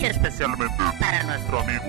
Especialmente para nuestro amigo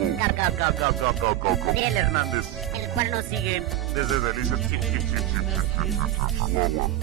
Hernández, el cual nos sigue Desde Delicias.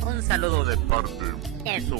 un saludo de Parte. de Su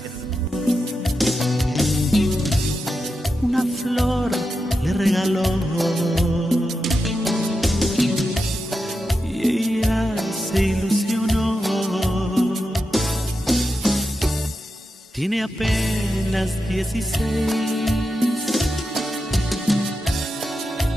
su regaló y ella se ilusionó. Tiene apenas 16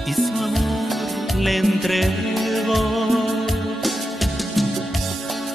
y su amor le entregó.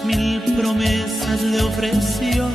Mil promesas le ofreció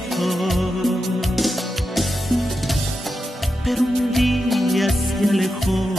un día se alejó.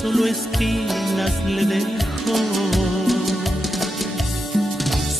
Solo espinas le dejó.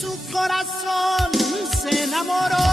Su corazón se enamoró,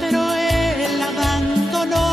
pero él abandonó.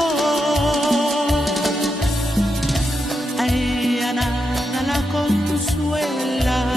A ella nada la consuela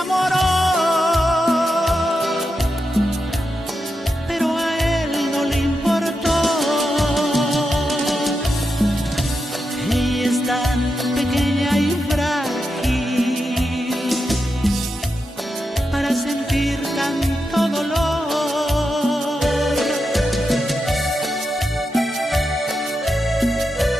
enamoró,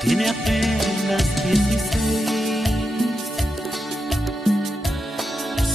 tiene apenas 16.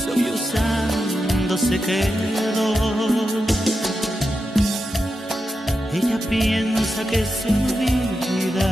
Sollozando se quedó. Ella piensa que su vida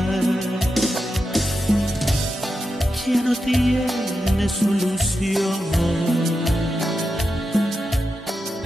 ya no tiene solución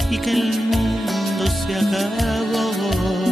y que el mundo se acabó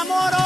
enamoró.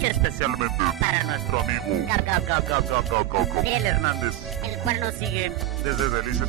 Especialmente para nuestro amigo Gabriel Hernández. el cual nos sigue Desde Delicias.